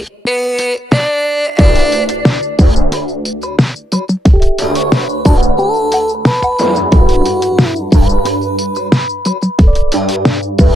Hey.